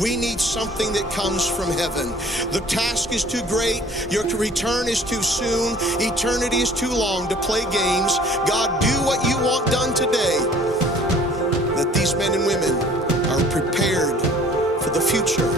We need something that comes from heaven. The task is too great. Your return is too soon. Eternity is too long to play games. God, do what you want done today. That these men and women are prepared for the future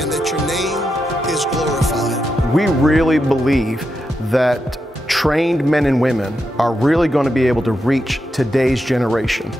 and that your name is glorified. We really believe that trained men and women are really going to be able to reach today's generation.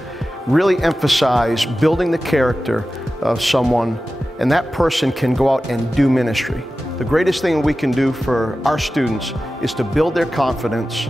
Really emphasize building the character of someone, and that person can go out and do ministry. The greatest thing we can do for our students is to build their confidence,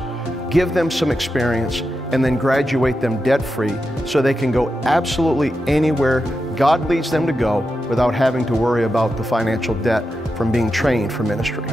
give them some experience, and then graduate them debt free so they can go absolutely anywhere God leads them to go without having to worry about the financial debt from being trained for ministry.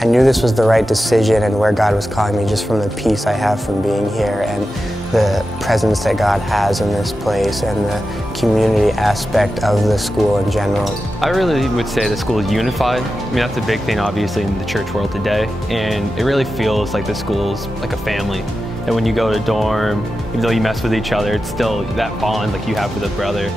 I knew this was the right decision and where God was calling me just from the peace I have from being here and the presence that God has in this place and the community aspect of the school in general. I really would say the school is unified. I mean, that's a big thing obviously in the church world today and it really feels like the school is like a family. And when you go to dorm, even though you mess with each other, it's still that bond like you have with a brother.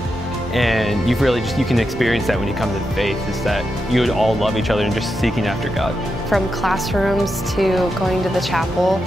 And you've really just, you can experience that when you come to faith, is that you would all love each other and just seeking after God. From classrooms to going to the chapel,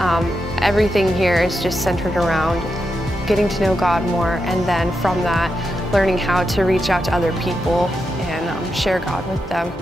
um, everything here is just centered around getting to know God more and then from that, learning how to reach out to other people and um, share God with them.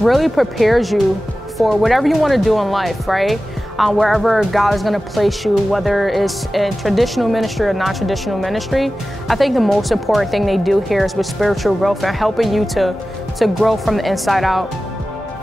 Really prepares you for whatever you want to do in life, right? uh, wherever God is going to place you, whether it's in traditional ministry or non-traditional ministry. I think the most important thing they do here is with spiritual growth and helping you to, to grow from the inside out.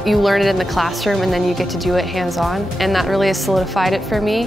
You learn it in the classroom and then you get to do it hands-on and that really has solidified it for me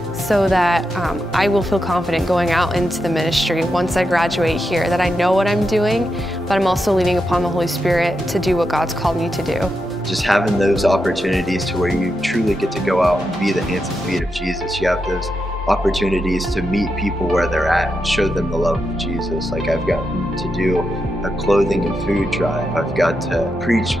so that um, I will feel confident going out into the ministry once I graduate here, that I know what I'm doing, but I'm also leaning upon the Holy Spirit to do what God's called me to do just having those opportunities to where you truly get to go out and be the hands and feet of Jesus. You have those opportunities to meet people where they're at and show them the love of Jesus. Like I've gotten to do a clothing and food drive. I've got to preach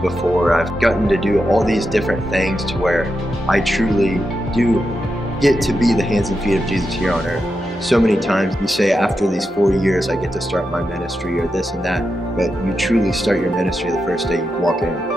before. I've gotten to do all these different things to where I truly do get to be the hands and feet of Jesus here on earth. So many times you say after these four years I get to start my ministry or this and that, but you truly start your ministry the first day you walk in.